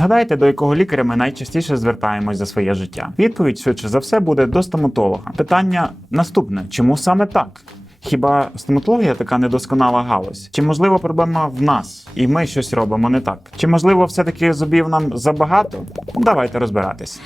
Згадайте, до якого лікаря ми найчастіше звертаємось за своє життя. Відповідь швидше за все буде до стоматолога. Питання наступне: чому саме так? Хіба стоматологія така недосконала галузь? Чи можливо проблема в нас, і ми щось робимо не так? Чи можливо все-таки зубів нам забагато? Давайте розбиратись.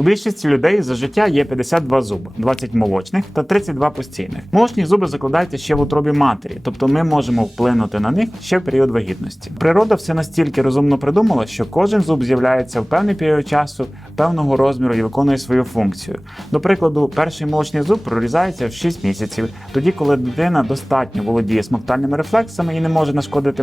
У більшості людей за життя є 52 зуби, 20 молочних та 32 постійних. Молочні зуби закладаються ще в утробі матері, тобто ми можемо вплинути на них ще в період вагітності. Природа все настільки розумно придумала, що кожен зуб з'являється в певний період часу, певного розміру і виконує свою функцію. До прикладу, перший молочний зуб прорізається в 6 місяців, тоді коли дитина достатньо володіє смоктальними рефлексами і не може нашкодити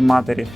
матері,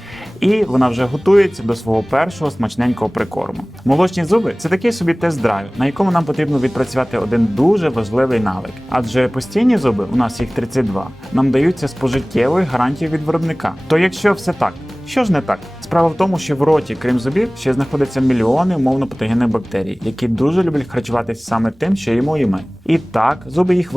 і вона вже готується до свого першого смачненького прикорму. Молочні зуби це такий собі тест-драйв, на якому нам потрібно відпрацювати один дуже важливий навик. Адже постійні зуби, у нас їх 32, нам даються з пожиттєвою гарантією від виробника. То якщо все так, що ж не так? Справа в тому, що в роті, крім зубів, ще знаходяться мільйони умовно патогенних бактерій, які дуже люблять харчуватися саме тим, що їмо ми. І так, зуби їх в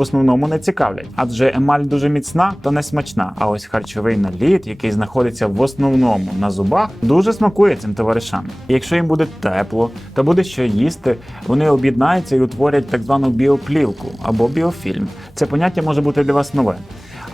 основному не цікавлять, адже емаль дуже міцна та не смачна. А ось харчовий наліт, який знаходиться в основному на зубах, дуже смакує цим товаришам. І якщо їм буде тепло та буде що їсти, вони об'єднаються і утворять так звану біоплівку або біофільм. Це поняття може бути для вас нове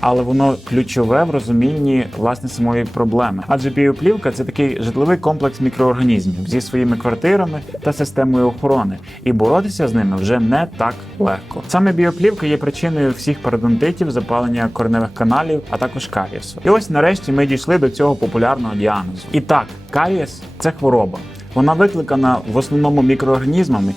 але воно ключове в розумінні власне самої проблеми. Адже біоплівка це такий житловий комплекс мікроорганізмів зі своїми квартирами та системою охорони, і боротися з ними вже не так легко. Саме біоплівка є причиною всіх парадонтитів, запалення кореневих каналів, а також карієсу. І ось нарешті ми дійшли до цього популярного діагнозу. І так, карієс це хвороба. Вона викликана в основному мікроорганізмами,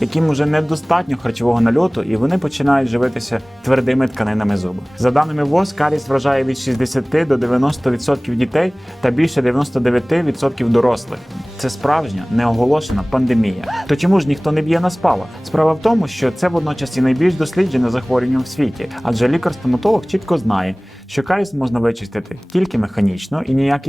яким уже недостатньо харчового нальоту, і вони починають живитися твердими тканинами зуба. За даними ВОЗ, каріс вражає від 60 до 90% дітей та більше 99% дорослих. Це справжня неоголошена пандемія. То чому ж ніхто не б'є на спалах? Справа в тому, що це водночас і найбільш досліджене захворювання в світі, адже лікар-стоматолог чітко знає, що каріс можна вичистити тільки механічно і ніяк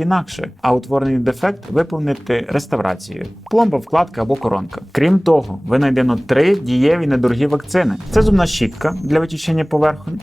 інакше, а утворений дефект виповнити реставрацією пломба, вкладка або коронка. Крім того, винайдено три дієві недорогі вакцини: це зубна щітка для вичищення поверхонь,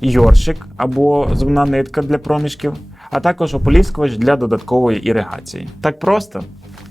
йоршик або зубна нитка для проміжків, а також ополіскувач для додаткової іригації. Так просто.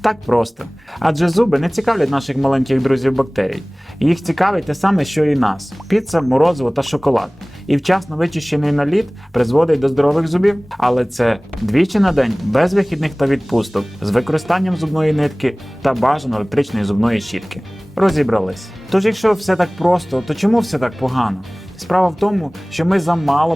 Так просто. Адже зуби не цікавлять наших маленьких друзів бактерій. Їх цікавить те саме, що і нас: піца, морозиво та шоколад. І вчасно вичищений наліт призводить до здорових зубів, але це двічі на день без вихідних та відпусток, з використанням зубної нитки та бажано електричної зубної щітки. Розібрались. Тож, якщо все так просто, то чому все так погано? Справа в тому, що ми замало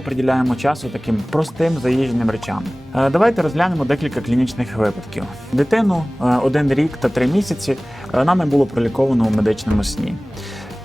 приділяємо часу таким простим заїждженим речам. Е, Давайте розглянемо декілька клінічних випадків. Дитину е, один рік та три місяці е, нами було проліковано у медичному сні.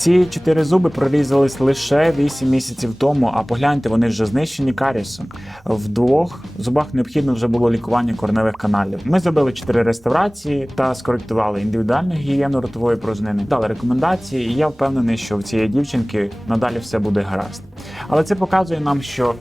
Ці чотири зуби прорізались лише 8 місяців тому, а погляньте, вони вже знищені карісом. В двох зубах необхідно вже було лікування кореневих каналів. Ми зробили чотири реставрації та скоректували індивідуальну гігієну ротової порожнини, дали рекомендації, і я впевнений, що в цієї дівчинки надалі все буде гаразд. Але це показує нам, що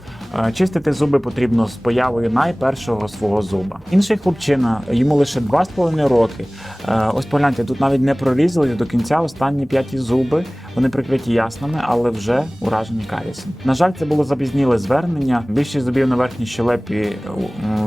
е, чистити зуби потрібно з появою найпершого свого зуба. Інший хлопчина, йому лише 2,5 роки. Е, ось погляньте, тут навіть не прорізали до кінця останні п'яті зуби. Вони прикриті яснами, але вже уражені карісом. На жаль, це було запізніле звернення. Більшість зубів на верхній щелепі е,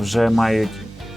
вже мають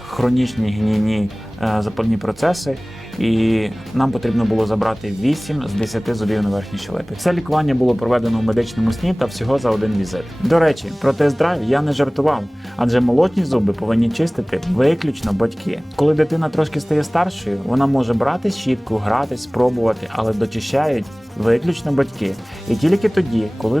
хронічні гнійні е, запальні процеси. І нам потрібно було забрати 8 з 10 зубів на верхній щелепі. Все лікування було проведено в медичному сні та всього за один візит. До речі, про тест-драйв я не жартував, адже молочні зуби повинні чистити виключно батьки. Коли дитина трошки стає старшою, вона може брати щітку, гратись, спробувати, але дочищають виключно батьки. І тільки тоді, коли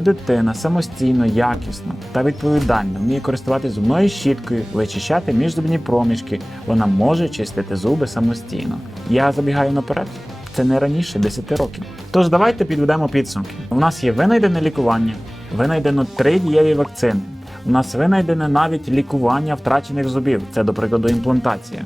дитина самостійно, якісно та відповідально вміє користуватися зубною щіткою, вичищати міжзубні проміжки, вона може чистити зуби самостійно. Я забігаю наперед. Це не раніше 10 років. Тож давайте підведемо підсумки. У нас є винайдене лікування, винайдено три дієві вакцини. У нас винайдене навіть лікування втрачених зубів, це, до прикладу, імплантація.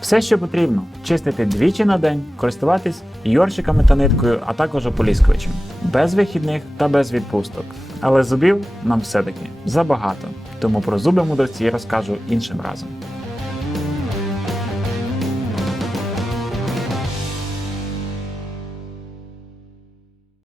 Все, що потрібно, чистити двічі на день, користуватись йоршиками та ниткою, а також ополіскувачем, без вихідних та без відпусток. Але зубів нам все-таки забагато, тому про зуби мудрості я розкажу іншим разом.